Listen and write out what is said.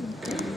Okay.